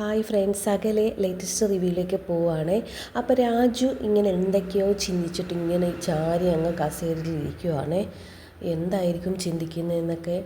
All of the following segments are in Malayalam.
ഹായ് ഫ്രണ്ട്സ് അകലെ ലേറ്റസ്റ്റ് റിവ്യൂയിലേക്ക് പോവുകയാണ് അപ്പോൾ രാജു ഇങ്ങനെ എന്തൊക്കെയോ ചിന്തിച്ചിട്ട് ഇങ്ങനെ ചാരി അങ്ങ് കസേരിലിരിക്കുവാണ് എന്തായിരിക്കും ചിന്തിക്കുന്നതെന്നൊക്കെ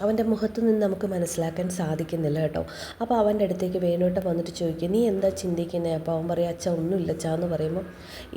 അവന്റെ മുഖത്ത് നിന്ന് നമുക്ക് മനസ്സിലാക്കാൻ സാധിക്കുന്നില്ല കേട്ടോ. അപ്പോൾ അവന്റെ അടുത്തേക്ക് വേണോട്ട് വന്നിട്ട് ചോദിക്കുക നീ എന്താ ചിന്തിക്കുന്നത് അപ്പോൾ അവൻ പറയും അച്ഛ ഒന്നുമില്ല അച്ഛ എന്ന് പറയുമ്പോൾ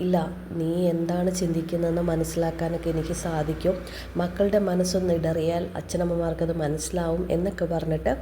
ഇല്ല നീ എന്താണ് ചിന്തിക്കുന്നതെന്ന് മനസ്സിലാക്കാനൊക്കെ എനിക്ക് സാധിക്കും. മക്കളുടെ മനസ്സൊന്ന് ഇടറിയാൽ അച്ഛനമ്മമാർക്കത് മനസ്സിലാവും എന്നൊക്കെ പറഞ്ഞിട്ട്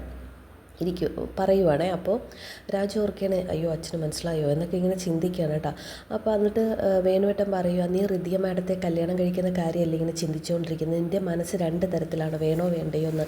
ഇരിക്കും പറയുവാണേ. അപ്പോൾ രാജു ഓർക്കണേ അയ്യോ അച്ഛന് മനസ്സിലായോ? എന്നൊക്കെ ഇങ്ങനെ ചിന്തിക്കുകയാണ് കേട്ടോ. അപ്പോൾ എന്നിട്ട് വേണുവേട്ടൻ പറയുക നീ റിദ്യ മാഡത്തെ കല്യാണം കഴിക്കുന്ന കാര്യമല്ല ഇങ്ങനെ ചിന്തിച്ചുകൊണ്ടിരിക്കുന്നത് നിന്റെ മനസ്സ് രണ്ട് തരത്തിലാണ് വേണോ വേണ്ടയോ എന്ന്.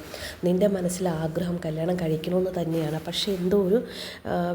നിന്റെ മനസ്സിൽ ആഗ്രഹം കല്യാണം കഴിക്കണമെന്ന് തന്നെയാണ്. പക്ഷേ എന്തോ ഒരു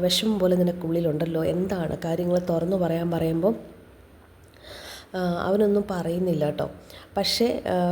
വിഷമം പോലെ നിനക്കുള്ളിലുണ്ടല്ലോ. എന്താണ്? കാര്യങ്ങൾ തുറന്നു പറയാൻ പറയുമ്പോൾ അവനൊന്നും പറയുന്നില്ല കേട്ടോ. പക്ഷേ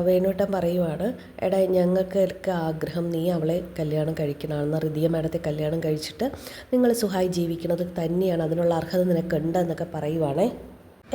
വേണുവേട്ടൻ പറയുവാണ് എടാ ഞങ്ങൾക്കൊക്കെ ആഗ്രഹം നീ അവളെ കല്യാണം കഴിക്കണമെന്ന് റിദിയ മാഡത്തെ കല്യാണം കഴിച്ചിട്ട് നിങ്ങൾ സുഹായി ജീവിക്കുന്നത് തന്നെയാണ്. അതിനുള്ള അർഹത നിനക്കുണ്ടെന്നൊക്കെ പറയുവാണേ.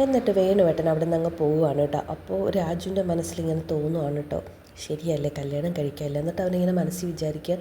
എന്നിട്ട് വേണുവേട്ടൻ അവിടെ നിന്ന് അങ്ങ് പോവുകയാണ് കേട്ടോ. അപ്പോൾ രാജുവിന്റെ മനസ്സിലിങ്ങനെ തോന്നുവാണ് കേട്ടോ. ശരിയല്ലേ കല്യാണം കഴിക്കാല്ല? എന്നിട്ട് അവനിങ്ങനെ മനസ്സിൽ വിചാരിക്കുക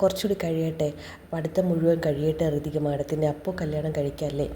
കുറച്ചുകൂടി കഴിയട്ടെ പഠിത്തം മുഴുവൻ കഴിയട്ടെ ഋതിക മാഡത്തിന്റെ അപ്പോൾ കല്യാണം കഴിക്കാമല്ലേ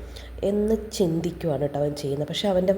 എന്ന് ചിന്തിക്കുവാണ് കേട്ടോ അവൻ ചെയ്യുന്നത്. പക്ഷേ അവന്റെ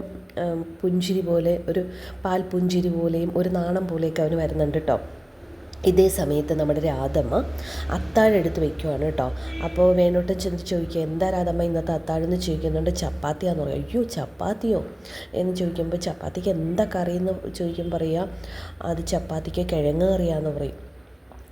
പുഞ്ചിരി പോലെ ഒരു പാൽ പുഞ്ചിരി പോലെയും ഒരു നാണം പോലെയൊക്കെ അവന് വരുന്നുണ്ട് കേട്ടോ. ഇതേ സമയത്ത് നമ്മുടെ രാധമ്മ അത്താഴെടുത്ത് വെക്കുവാണ് കേട്ടോ. അപ്പോൾ വേണോട്ട് ചെന്ന് ചോദിക്കുക എന്താ രാധമ്മ ഇന്നത്തെ അത്താഴെന്ന് ചോദിക്കുന്നുണ്ട് ചപ്പാത്തിയാന്ന് പറയും. അയ്യോ ചപ്പാത്തിയോ? എന്ന് ചോദിക്കുമ്പോൾ ചപ്പാത്തിക്ക് എന്താ കറി? എന്ന് ചോദിക്കുമ്പോൾ പറയുക അത് ചപ്പാത്തിക്ക് കിഴങ്ങ് കറിയാന്ന് പറയും.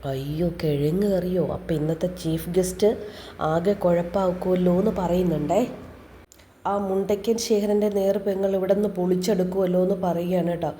അയ്യോ കിഴങ്ങ് കറിയോ? അപ്പോൾ ഇന്നത്തെ ചീഫ് ഗസ്റ്റ് ആകെ കുഴപ്പമാക്കുമല്ലോ എന്ന് പറയുന്നുണ്ടേ. ആ മുണ്ടയ്ക്കൻ ശേഖരന്റെ നേർ പെങ്ങൾ ഇവിടെ നിന്ന് പൊളിച്ചെടുക്കുമല്ലോ എന്ന് പറയുകയാണ് കേട്ടോ.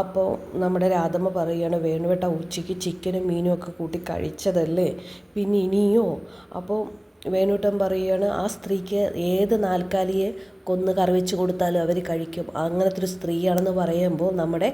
അപ്പോൾ നമ്മുടെ രാധമ്മ പറയുകയാണ് വേണുവേട്ട ഉച്ചയ്ക്ക് ചിക്കനും മീനും ഒക്കെ കൂട്ടി കഴിച്ചതല്ലേ? പിന്നെ ഇനിയോ? അപ്പോൾ വേണൂട്ടൻ പറയുകയാണ് ആ സ്ത്രീക്ക് ഏത് നാൽക്കാലിയെ കൊന്ന് കറിവെച്ച് കൊടുത്താലും അവർ കഴിക്കും. അങ്ങനത്തെ ഒരു സ്ത്രീയാണെന്ന് പറയുമ്പോൾ നമ്മുടെ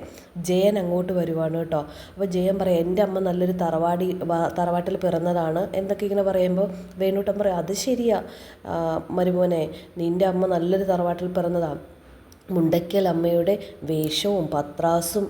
ജയൻ അങ്ങോട്ട് വരുവാണ് കേട്ടോ. അപ്പോൾ ജയൻ പറയാം എന്റെ അമ്മ നല്ലൊരു തറവാടി തറവാട്ടിൽ പിറന്നതാണ്. എന്തൊക്കെ ഇങ്ങനെ പറയുമ്പോൾ വേണൂട്ടൻ പറയും അത് ശരിയാ. മരുമോനെ നിന്റെ അമ്മ നല്ലൊരു തറവാട്ടിൽ പിറന്നതാണ് മുണ്ടയ്ക്കൽ അമ്മയുടെ വേഷവും പത്രാസും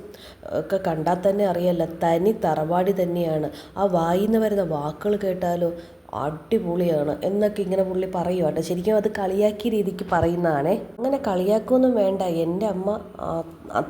ഒക്കെ കണ്ടാൽ തന്നെ അറിയാമല്ലോ തനി തറവാടി തന്നെയാണ്. ആ വായിന്ന് വരുന്ന വാക്കുകൾ കേട്ടാലോ അടിപൊളിയാണ് എന്നൊക്കെ ഇങ്ങനെ പുള്ളി പറയുവാട്ടെ ശരിക്കും അത് കളിയാക്കിയ രീതിക്ക് പറയുന്നതാണേ. അങ്ങനെ കളിയാക്കുമൊന്നും വേണ്ട. എന്റെ അമ്മ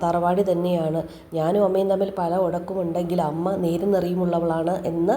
തറവാടി തന്നെയാണ്. ഞാനും അമ്മയും തമ്മിൽ പല ഉടക്കുമുണ്ടെങ്കിൽ അമ്മ നേരും നിറയുമുള്ളവളാണ് എന്ന്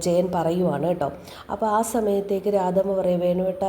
ജയൻ പറയുവാണ് കേട്ടോ. അപ്പോൾ ആ സമയത്തേക്ക് രാധമ്മ പറയും വേണുവേട്ട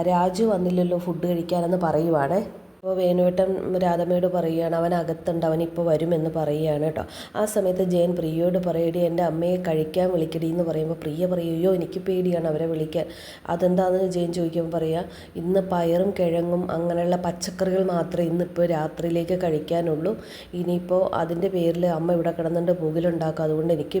രാജു വന്നില്ലല്ലോ ഫുഡ് കഴിക്കാനെന്ന് പറയുവാണേ. അപ്പോൾ വേണുവേട്ടൻ രാധമ്മയോട് പറയുകയാണ് അവൻ അകത്തുണ്ട് അവനിപ്പോൾ വരുമെന്ന് പറയുകയാണ് കേട്ടോ ആ സമയത്ത് ജയൻ പ്രിയയോട് പറയടി എന്റെ അമ്മയെ കഴിക്കാൻ വിളിക്കടി എന്ന് പറയുമ്പോൾ പ്രിയ പറയുകയോ എനിക്ക് പേടിയാണ് അവരെ വിളിക്കാൻ. അതെന്താണെന്ന് ജയൻ ചോദിക്കുമ്പോൾ പറയുക ഇന്ന് പയറും കിഴങ്ങും അങ്ങനെയുള്ള പച്ചക്കറികൾ മാത്രമേ ഇന്നിപ്പോൾ രാത്രിയിലേക്ക് കഴിക്കാനുള്ളൂ. ഇനിയിപ്പോൾ അതിന്റെ പേരിൽ അമ്മ ഇവിടെ കിടന്നുണ്ട് പുകിലുണ്ടാക്കും അതുകൊണ്ട് എനിക്ക്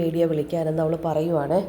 പേടിയാണ് വിളിക്കാനെന്ന് അവൾ പറയുവാണേ.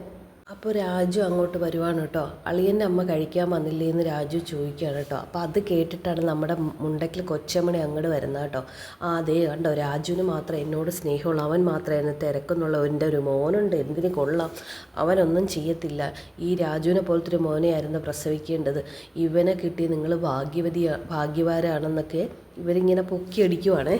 അപ്പോൾ രാജു അങ്ങോട്ട് വരുവാണ് കേട്ടോ. അളിയന്റെ അമ്മ കഴിക്കാൻ വന്നില്ലേ എന്ന് രാജു ചോദിക്കുകയാണ് കേട്ടോ. അപ്പോൾ അത് കേട്ടിട്ടാണ് നമ്മുടെ മുണ്ടക്കിൽ കൊച്ചമ്മണി അങ്ങോട്ട് വരുന്നത് കേട്ടോ. ആ അതേ കണ്ടോ രാജുവിന് മാത്രമേ എന്നോട് സ്നേഹമുള്ളൂ അവൻ മാത്രമേ എന്നെ തിരക്കുന്നുള്ള. എന്റെ ഒരു മോനുണ്ട് എന്തിനു കൊള്ളാം? അവനൊന്നും ചെയ്യത്തില്ല. ഈ രാജുവിനെ പോലത്തെ ഒരു മോനെയായിരുന്നു പ്രസവിക്കേണ്ടത്. ഇവനെ കിട്ടി നിങ്ങൾ ഭാഗ്യവതി ഭാഗ്യവാരാണെന്നൊക്കെ ഇവരിങ്ങനെ പൊക്കിയടിക്കുവാണേ.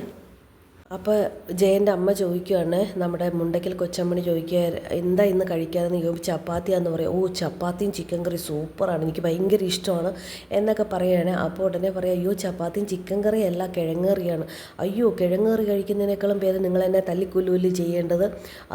അപ്പോൾ ജയന്റെ അമ്മ ചോദിക്കുകയാണ് നമ്മുടെ മുണ്ടക്കൽ കൊച്ചമ്മണി ചോദിക്കുക എന്താ ഇന്ന് കഴിക്കാതെന്ന് ചോദിച്ചു ചപ്പാത്തിയാന്ന് പറയും. ഓ ചപ്പാത്തിയും ചിക്കൻ കറി സൂപ്പറാണ്. എനിക്ക് ഭയങ്കര ഇഷ്ടമാണ് എന്നൊക്കെ പറയുകയാണ് അപ്പോൾ ഉടനെ പറയാം അയ്യോ ചപ്പാത്തിയും ചിക്കൻ കറിയല്ല അല്ല കറിയാണ് അയ്യോ കിഴങ്ങ് കറി കഴിക്കുന്നതിനേക്കാളും ഭേദം നിങ്ങൾ എന്നെ തല്ലിക്കൊല്ലുകൊല്ലി ചെയ്യേണ്ടത്?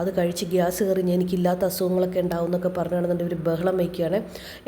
അത് കഴിച്ച് ഗ്യാസ് കയറി എനിക്കില്ലാത്ത അസുഖങ്ങളൊക്കെ ഉണ്ടാവും എന്നൊക്കെ പറഞ്ഞാണെന്നുണ്ട് ഇവർ ബഹളം വയ്ക്കുകയാണ്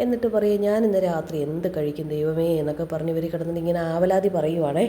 എന്നിട്ട് പറയുക ഞാൻ ഇന്ന് രാത്രി എന്ത് കഴിക്കും ദൈവമേ എന്നൊക്കെ പറഞ്ഞ് ഇവർ കിടന്നിട്ട് ഇങ്ങനെ ആവലാതി പറയുവാണേ.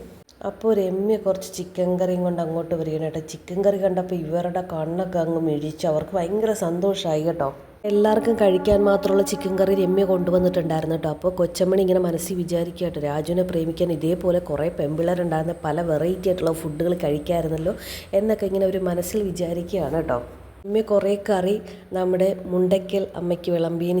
അപ്പോൾ ഒരു രമ്യ കുറച്ച് ചിക്കൻ കറിയും അങ്ങോട്ട് വരികയാണ് കേട്ടോ. ചിക്കൻ കറി കണ്ടപ്പോൾ ഇവരുടെ കണ്ണൊക്കെ അങ്ങ് മിഴിച്ചു. അവർക്ക് ഭയങ്കര സന്തോഷമായി കേട്ടോ. എല്ലാവർക്കും കഴിക്കാൻ മാത്രമുള്ള ചിക്കൻ കറി രമ്യ കൊണ്ടുവന്നിട്ടുണ്ടായിരുന്നു കേട്ടോ. അപ്പോൾ കൊച്ചമ്മണി ഇങ്ങനെ മനസ്സിൽ വിചാരിക്കുക കേട്ടോ. രാജുവിനെ പ്രേമിക്കാൻ ഇതേപോലെ കുറേ പെമ്പിളരുണ്ടായിരുന്ന പല വെറൈറ്റി ആയിട്ടുള്ള ഫുഡുകൾ കഴിക്കാമായിരുന്നല്ലോ എന്നൊക്കെ ഇങ്ങനെ ഒരു മനസ്സിൽ വിചാരിക്കുകയാണ് കേട്ടോ. രമ്യ കുറേ കറി നമ്മുടെ മുണ്ടയ്ക്കൽ അമ്മയ്ക്ക് വിളമ്പിയതിന്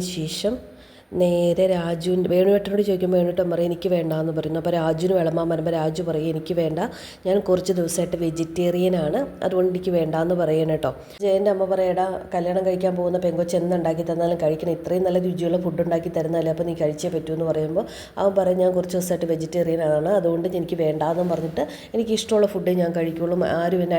ശേഷം നേരെ രാജുവിന്റെ വേണുവേട്ടനോട് ചോദിക്കുമ്പോൾ വേണുവേട്ടൻ പറയും എനിക്ക് വേണ്ട എന്ന് പറയുന്നു. അപ്പോൾ രാജുവിന് വിളമ്പാൻ വരുമ്പോൾ രാജു പറയും എനിക്ക് വേണ്ട. ഞാൻ കുറച്ച് ദിവസമായിട്ട് വെജിറ്റേറിയൻ ആണ് അതുകൊണ്ട് എനിക്ക് വേണ്ട എന്ന് പറയണം കേട്ടോ. ജയന്റെ അമ്മ പറയടാ കല്യാണം കഴിക്കാൻ പോകുന്ന പെങ്കൊച്ച് എന്തുണ്ടാക്കി തന്നാലും കഴിക്കണം. ഇത്രയും നല്ല രുചിയുള്ള ഫുഡ് ഉണ്ടാക്കി തരുന്നതല്ലേ? അപ്പോൾ നീ കഴിച്ചേ പറ്റൂ എന്ന് പറയുമ്പോൾ അവൻ പറയും ഞാൻ കുറച്ച് ദിവസമായിട്ട് വെജിറ്റേറിയൻ ആണ് അതുകൊണ്ട് എനിക്ക് വേണ്ടാന്നും പറഞ്ഞിട്ട് എനിക്ക് ഇഷ്ടമുള്ള ഫുഡ് ഞാൻ കഴിക്കുള്ളൂ. ആരും എന്നെ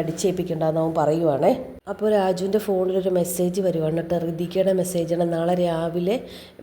അടിച്ചേൽപ്പിക്കേണ്ടെന്ന് അവൻ പറയുവാണേ. അപ്പോൾ രാജുവിന്റെ ഫോണിലൊരു മെസ്സേജ് വരുവാണ് കേട്ടോ മെസ്സേജ് മെസ്സേജാണ് നാളെ രാവിലെ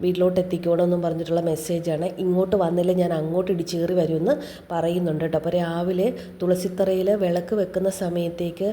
വീട്ടിലോട്ട് എത്തിക്കണമെന്നും പറഞ്ഞിട്ടുള്ള മെസ്സേജാണ് ഇങ്ങോട്ട് വന്നില്ല ഞാൻ അങ്ങോട്ട് ഇടിച്ചേറി വരുമെന്ന് പറയുന്നുണ്ട് കേട്ടോ. അപ്പോൾ രാവിലെ തുളസിത്തറയിൽ വിളക്ക് വെക്കുന്ന സമയത്തേക്ക്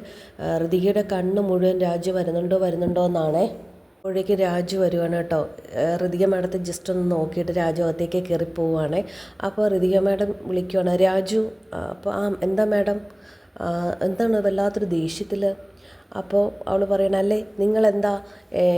ഋതികയുടെ കണ്ണ് മുഴുവൻ രാജു വരുന്നുണ്ടോ വരുന്നുണ്ടോ എന്നാണേ. അപ്പോഴേക്ക് രാജു വരുവാണ് കേട്ടോ. ഋതിക മാഡത്തെ ജസ്റ്റ് ഒന്ന് നോക്കിയിട്ട് രാജു അകത്തേക്ക് കയറിപ്പോവാണ് അപ്പോൾ ഋതിക മാഡം വിളിക്കുവാണ്. രാജു അപ്പോൾ ആ എന്താ മാഡം? എന്താണ് വല്ലാത്തൊരു ദേഷ്യത്തിൽ അപ്പോൾ അവൾ പറയണ അല്ലേ നിങ്ങളെന്താ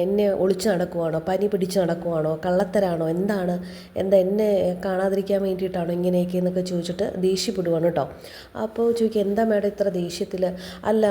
എന്നെ ഒളിച്ച് നടക്കുവാണോ പനി പിടിച്ച് നടക്കുവാണോ കള്ളത്തരാണോ എന്താണ് എന്താ എന്നെ കാണാതിരിക്കാൻ വേണ്ടിയിട്ടാണോ ഇങ്ങനെയൊക്കെ എന്നൊക്കെ ചോദിച്ചിട്ട് ദേഷ്യപ്പെടുവാണ് കേട്ടോ. അപ്പോൾ ചോദിക്കുക എന്താ മേഡം ഇത്ര ദേഷ്യത്തിൽ അല്ല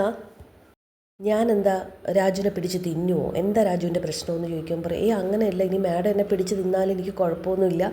ഞാൻ എന്താ രാജുവിനെ പിടിച്ച് തിന്നുമോ എന്താ രാജുവിന്റെ പ്രശ്നമെന്ന് ചോദിക്കുമ്പോൾ പറയും ഏ അങ്ങനെയല്ല. ഇനി മാഡം എന്നെ പിടിച്ച് തിന്നാലും എനിക്ക് കുഴപ്പമൊന്നുമില്ല.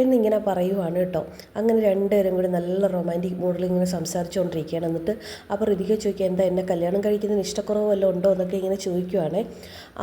എന്നിങ്ങനെ പറയുവാണ് കേട്ടോ. അങ്ങനെ രണ്ടുപേരും കൂടി നല്ല റൊമാന്റിക് മൂഡിൽ ഇങ്ങനെ സംസാരിച്ചുകൊണ്ടിരിക്കുകയാണ്. എന്നിട്ട് അപ്പോൾ ഋതിക ചോദിക്കുക എന്താ എന്നെ കല്യാണം കഴിക്കുന്നതിന് ഇഷ്ടക്കുറവ് വല്ലതും ഉണ്ടോ? എന്നൊക്കെ ഇങ്ങനെ ചോദിക്കുവാണേ.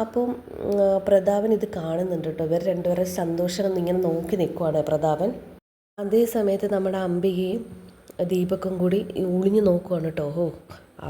അപ്പം പ്രതാപൻ ഇത് കാണുന്നുണ്ട് കേട്ടോ. ഇവർ രണ്ടുപേരെ സന്തോഷം ഇങ്ങനെ നോക്കി നിൽക്കുവാണ് പ്രതാപൻ. അതേ സമയത്ത് നമ്മുടെ അംബികയും ദീപക്കും കൂടി ഒളിഞ്ഞു നോക്കുവാണ് കേട്ടോ. ഓ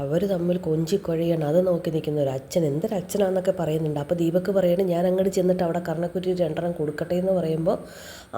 അവർ തമ്മിൽ കൊഞ്ചിക്കൊഴിയാണ് അത് നോക്കി നിൽക്കുന്ന ഒരു അച്ഛൻ. എന്തൊരു അച്ഛനാണെന്നൊക്കെ പറയുന്നുണ്ട്. അപ്പോൾ ദീപക്ക് പറയണേ ഞാൻ അങ്ങോട്ട് ചെന്നിട്ട് അവിടെ കർണക്കുറ്റി രണ്ടെണ്ണം കൊടുക്കട്ടെ എന്ന് പറയുമ്പോൾ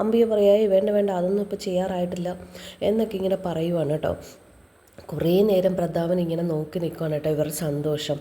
അമ്പിയ പറയായി വേണ്ട വേണ്ട അതൊന്നും ഇപ്പോൾ ചെയ്യാറായിട്ടില്ല എന്നൊക്കെ ഇങ്ങനെ പറയുവാണ് കേട്ടോ. കുറേ നേരം പ്രതാപൻ ഇങ്ങനെ നോക്കി നിൽക്കുകയാണ് കേട്ടോ ഇവരുടെ സന്തോഷം.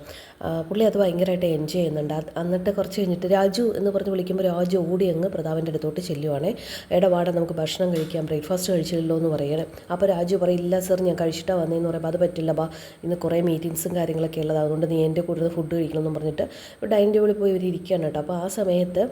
പുള്ളി അത് ഭയങ്കരമായിട്ട് എൻജോയ് ചെയ്യുന്നുണ്ട്. എന്നിട്ട് കുറച്ച് കഴിഞ്ഞിട്ട് രാജു എന്ന് പറഞ്ഞ് വിളിക്കുമ്പോൾ രാജു ഓടി അങ്ങ് പ്രതാപന്റെ അടുത്തോട്ട് ചെല്ലുവാണേ. എടാ വാടാ നമുക്ക് ഭക്ഷണം കഴിക്കാം ബ്രേക്ക്ഫാസ്റ്റ് കഴിച്ചില്ലല്ലോ എന്ന് പറയണേ. അപ്പോൾ രാജു പറയും ഇല്ല സർ ഞാൻ കഴിച്ചിട്ടാണ് വന്നതെന്ന് പറയുമ്പോൾ അത് പറ്റില്ല ബാ ഇന്ന് കുറേ മീറ്റിങ്സും കാര്യങ്ങളൊക്കെ ഉള്ളത്. അതുകൊണ്ട് നീ എന്റെ കൂടുതൽ ഫുഡ് കഴിക്കണമെന്ന് പറഞ്ഞിട്ട് ഡൈനിങ് ടേബിളിൽ പോയി ഇവർ ഇരിക്കുകയാണ് കേട്ടോ. അപ്പോൾ ആ സമയത്ത്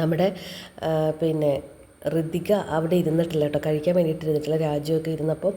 നമ്മുടെ പിന്നെ ഋതിക അവിടെ ഇരുന്നിട്ടില്ല കേട്ടോ. കഴിക്കാൻ വേണ്ടിയിട്ട് ഇരുന്നിട്ടില്ല. രാജുവൊക്കെ ഇരുന്നപ്പോൾ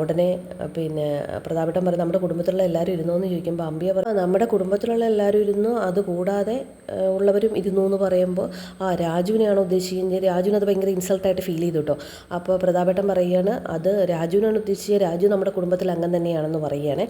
ഉടനെ പിന്നെ പ്രതാപേട്ടൻ പറയും നമ്മുടെ കുടുംബത്തിലുള്ള എല്ലാവരും ഇരുന്നോ? എന്ന് ചോദിക്കുമ്പോൾ അമ്പിയ പറഞ്ഞു നമ്മുടെ കുടുംബത്തിലുള്ള എല്ലാവരും ഇരുന്നു. അതുകൂടാതെ ഉള്ളവരും ഇരുന്നു എന്ന് പറയുമ്പോൾ ആ രാജുവിനെയാണോ ഉദ്ദേശിക്കുന്നത്? രാജുവിന് അത് ഭയങ്കര ഇൻസൾട്ടായിട്ട് ഫീൽ ചെയ്തു കേട്ടോ. അപ്പോൾ പ്രതാപേട്ടൻ പറയുകയാണ് അത് രാജുവിനാണ് ഉദ്ദേശിച്ചത്. രാജു നമ്മുടെ കുടുംബത്തിൽ അംഗം തന്നെയാണെന്ന് പറയുകയാണ്.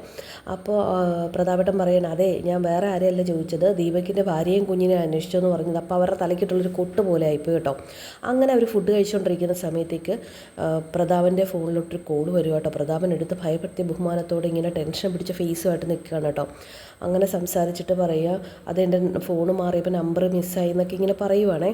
അപ്പോൾ പ്രതാപട്ടം പറയണം അതെ ഞാൻ വേറെ ആരെയല്ല ചോദിച്ചത്. ദീപകിന്റെ ഭാര്യയും കുഞ്ഞിനെ അന്വേഷിച്ചു എന്ന് പറഞ്ഞത്. അപ്പോൾ അവരുടെ തലയ്ക്കിട്ടുള്ളൊരു കൊട്ട് പോലെ ആയിപ്പോയി കേട്ടോ. അങ്ങനെ അവർ ഫുഡ് കഴിച്ചുകൊണ്ടിരിക്കുന്ന സമയത്തേക്ക് പ്രതാപന്റെ ഫോണിലോട്ടൊരു കോൾ വരും കേട്ടോ. പ്രതാപൻ എടുത്ത് ഭയപ്പെടുത്തിയ ബഹുമാനത്തോടെ ഇങ്ങനെ ടെൻഷൻ പിടിച്ച ഫേസുമായിട്ട് നിൽക്കുകയാണ് കേട്ടോ. അങ്ങനെ സംസാരിച്ചിട്ട് പറയുക അതെന്റെ ഫോൺ മാറിയപ്പോൾ നമ്പർ മിസ്സായി എന്നൊക്കെ ഇങ്ങനെ പറയുവാണേ.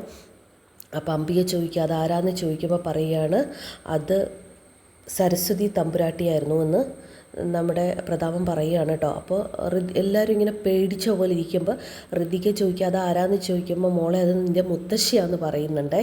അപ്പം അമ്പിക ചോദിക്കുക അതാരാന്ന് ചോദിക്കുമ്പോൾ പറയുകയാണ് അത് സരസ്വതി തമ്പുരാട്ടിയായിരുന്നു എന്ന് നമ്മുടെ പ്രതാപം പറയുകയാണ് കേട്ടോ. അപ്പോൾ എല്ലാവരും ഇങ്ങനെ പേടിച്ച പോലെ ഇരിക്കുമ്പോൾ ഋതിക ചോദിക്കുക അത് ആരാന്ന് ചോദിക്കുമ്പോൾ മോളെ അത് നിന്റെ മുത്തശ്ശിയാന്ന് പറയുന്നുണ്ടേ?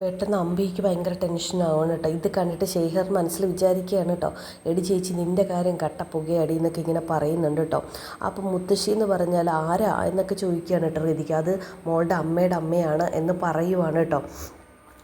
പെട്ടെന്ന് അമ്പിക്ക് ഭയങ്കര ടെൻഷനാവാണ് കേട്ടോ. ഇത് കണ്ടിട്ട് ശേഖർ മനസ്സിൽ വിചാരിക്കുകയാണ് കേട്ടോ. എടി ചേച്ചി നിന്റെ കാര്യം കട്ടപ്പുകയടി എന്നൊക്കെ ഇങ്ങനെ പറയുന്നുണ്ട് കേട്ടോ. അപ്പം മുത്തശ്ശി എന്ന് പറഞ്ഞാൽ ആരാ എന്നൊക്കെ ചോദിക്കുകയാണ് കേട്ടോ രീതിക്ക് അത് മോളുടെ അമ്മയുടെ അമ്മയാണ് എന്ന് പറയുവാണ് കേട്ടോ.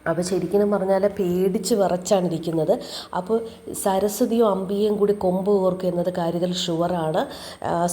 അപ്പോൾ ശരിക്കും പറഞ്ഞാൽ പേടിച്ച് വിറച്ചാണ് ഇരിക്കുന്നത്. അപ്പോൾ സരസ്വതിയും അമ്പിയും കൂടി കൊമ്പ് ഓർക്കുന്നത് കാര്യത്തിൽ ഷുവറാണ്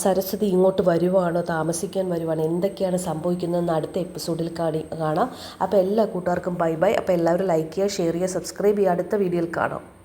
സരസ്വതി ഇങ്ങോട്ട് വരുവാണോ? താമസിക്കാൻ വരുവാണോ? എന്തൊക്കെയാണ് സംഭവിക്കുന്നതെന്ന് അടുത്ത എപ്പിസോഡിൽ കാണി കാണാം. അപ്പോൾ എല്ലാ കൂട്ടുകാർക്കും ബൈ ബൈ അപ്പോൾ എല്ലാവരും ലൈക്ക് ചെയ്യുക ഷെയർ ചെയ്യുക സബ്സ്ക്രൈബ് ചെയ്യുക. അടുത്ത വീഡിയോയിൽ കാണാം.